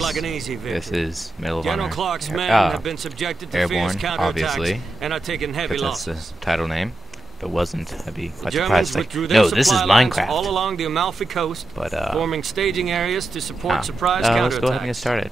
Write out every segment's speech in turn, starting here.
like an easy victory. This is Medal of General Honor. Clark's men ah, have been subjected to Airborne, fierce counterattacks obviously, and are taking heavy 'cause that's losses. the title name. If it wasn't, I'd be quite surprised. Like, no, this is Minecraft. all along the Amalfi coast, But uh, forming staging areas to support ah, surprise uh, let's go ahead and get started.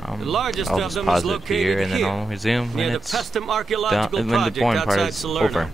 Um, The largest I'll of them pause is located here, and then I'll resume when near the it's Paestum done, archaeological when the project boring part is Salerno. over.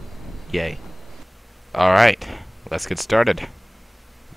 Yay! All right, let's get started.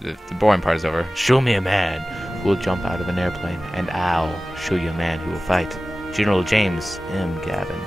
The, the boring part is over. Show me a man who will jump out of an airplane, and I'll show you a man who will fight. General James M. Gavin.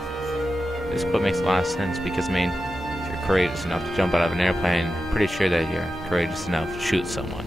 This quote makes a lot of sense because, I mean, if you're courageous enough to jump out of an airplane, I'm pretty sure that you're courageous enough to shoot someone.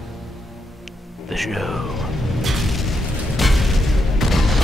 The show.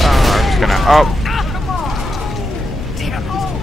Oh, I'm just gonna. Oh!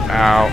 Ow.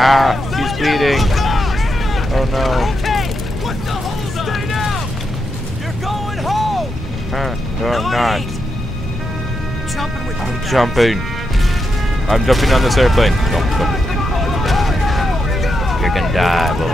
Ah, he's bleeding. Oh no. Uh, no, I'm not. I'm jumping. I'm jumping on this airplane. Jump, jump. You're gonna die, boy.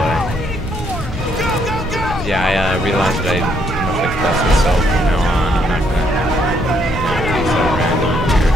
Yeah, I uh, realized that I pretty much like that's myself from now on. I'm not gonna you be so random here.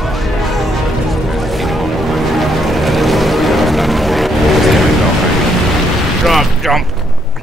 Jump, jump,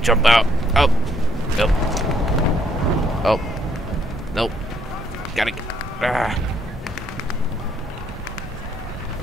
jump out. Oh, nope. Oh, nope. Gotta. Ah.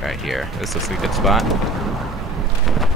Right here. This looks like a good spot.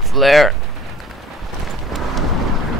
Flare.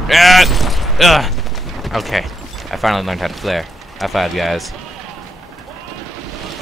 Ah! Ugh. Okay. I finally learned how to flare. High five, guys.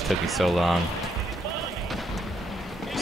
took me so long.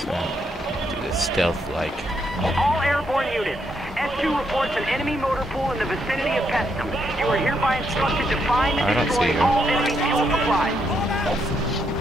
Gonna do this stealth-like. All airborne units. S2 reports an enemy motor pool in the vicinity of Paestum. You are hereby instructed to find and destroy all enemy fuel supplies.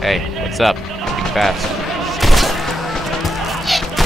Hey, what's up? Be fast.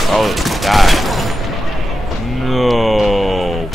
Oh, die. No.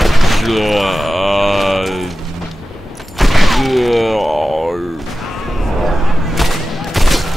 God.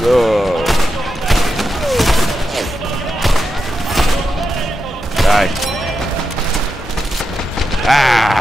God. Die. Ah!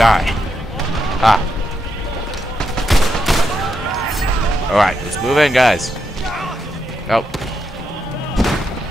Die. Ah. Alright, let's move in, guys. Nope.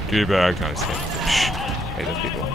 Get back. Kidding. Shh. Hey, those people.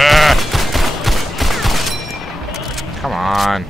Ah. Come on.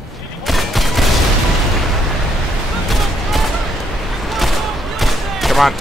Come on.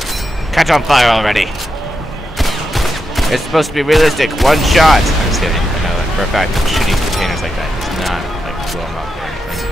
Catch on fire already. It's supposed to be realistic. One shot. I'm just kidding. I know that for a fact. Shooting containers like that does not like blow them up or anything.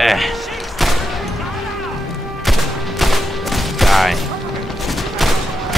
Eh. Die.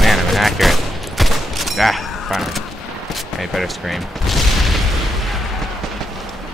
Man, I'm inaccurate. Ah, finally. Hey, better scream.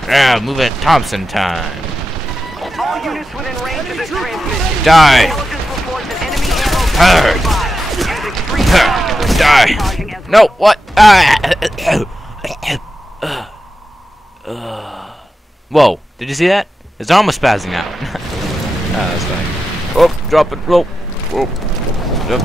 Ah, move it, Thompson time. All units within range of this transmission. Die. Intelligence reports an enemy ammo Hurry. Cache nearby. Use extreme Huh. caution when Die. No, what? Ah. Whoa, did you see that? His arm was spazzing out. oh, that's funny. Oh, drop it. Rope. Rope. Yep.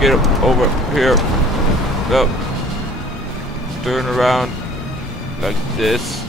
Get him over here. Yep. Turn around like this.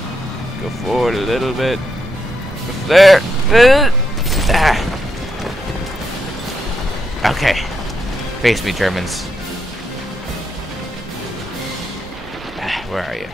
Go forward a little bit. There. Ah. Okay. Face me, Germans. Where are you?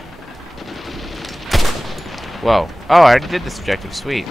Whoa. Oh, I already did this objective. Sweet.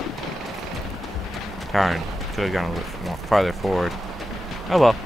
Darn. Could have gone a little more farther forward. Oh well.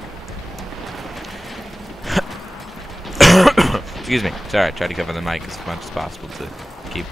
Excuse me. Sorry, I tried to cover the mic as much as possible to keep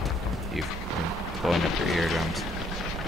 you from blowing up your eardrums.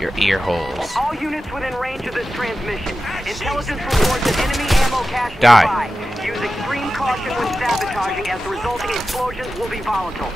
Your ear holes. All units within range of this transmission. Ah, Intelligence reports an enemy ammo cache Die. nearby. Use extreme caution when sabotaging as the resulting explosions will be volatile.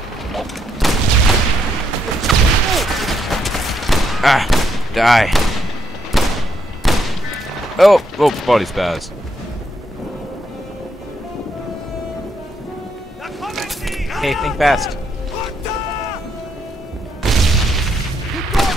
Ah! Die. Oh! Oh, body spaz. Hey, think fast.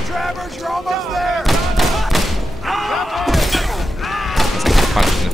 Travers, you're almost there!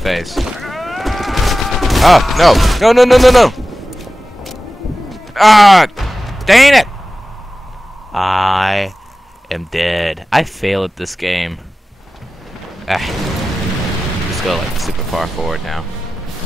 Face. Oh, no. No, no, no, no, no. Ah, dang it. I am dead. I fail at this game. Ah. Just go like super far forward now.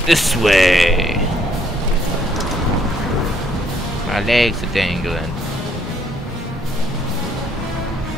This way. My legs are dangling.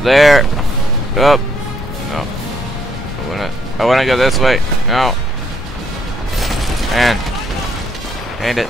There. Up. No. I wanna. I wanna go this way. No. And it.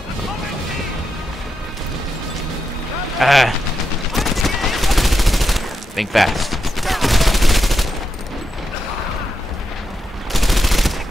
Ah. Think fast.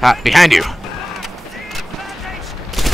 Ah, behind you.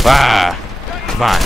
Ah. Come on.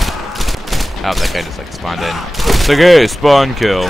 Oh, that guy just like spawned in. It's like, spawn kill.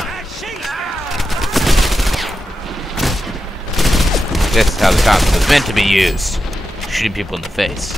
This is how the concept was meant to be used. Shooting people in the face.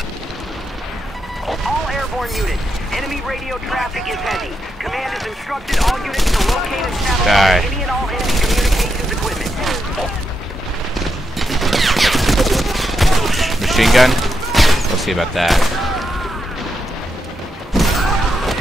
Airborne units, enemy radio traffic is heavy. Command has instructed all units to locate and sabotage any and all enemy communications equipment. Machine gun? We'll see about that.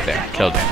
There, killed him.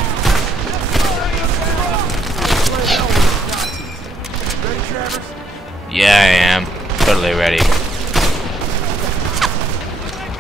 Yeah, I am. Totally ready.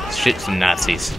Let's shoot some Nazis.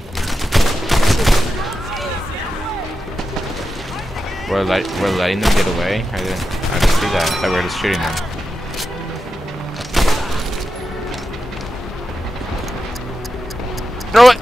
We're, let, we're letting them get away? I didn't, I didn't see that. I thought we were just shooting them. Throw it!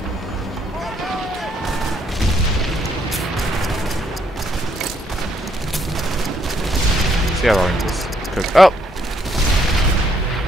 See how long this cooks. Oh! oh.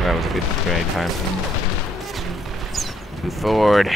That was a good grenade time. Move forward.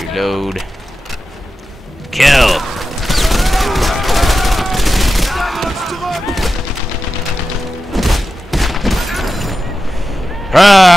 Reload. Kill! Ah!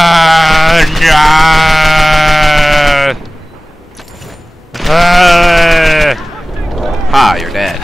Ha, you're dead.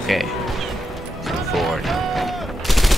Okay. Move forward.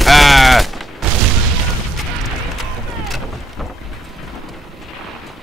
Ah!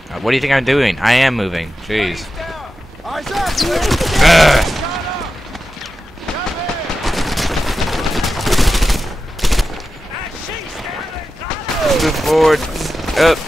Uh, what do you think I'm doing? I am moving. Jeez. Move forward. Up.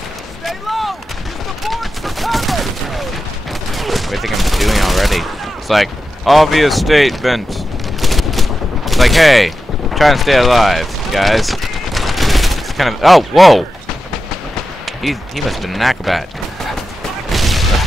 What do you think I'm doing already? It's like, obvious statement. It's like, hey, try and stay alive, guys. It's kind of, oh, whoa! He, he must have been an acrobat.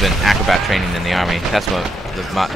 Been acrobat training in the army. That's what was not,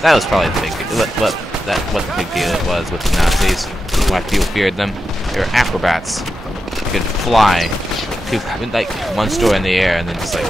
that was probably the big deal. What, what, that, what the big deal it was with the Nazis. Why people feared them. They were acrobats. They could fly, two, like one story in the air and then just like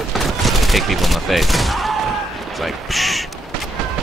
kick people in the face. It's like, psh,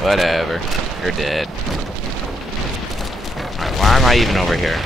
whatever, you're dead. Alright, why am I even over here?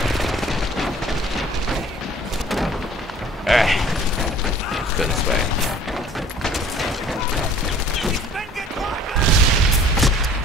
Ugh. Go this way.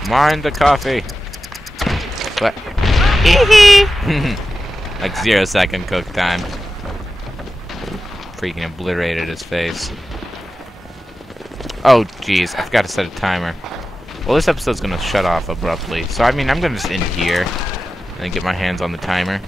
Mind the coffee. What? like zero second cook time. Freaking obliterated his face. Oh, jeez, I've got to set a timer. Well, this episode's gonna shut off abruptly, so I mean, I'm gonna just end here and get my hands on the timer.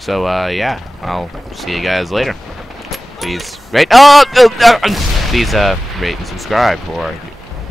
So, uh, yeah, I'll see you guys later. Please rate. Oh, oh, oh, oh, please, uh, rate and subscribe, or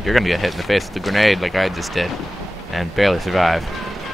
you're gonna get hit in the face with a grenade like I just did, and barely survive.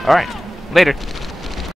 All right, later.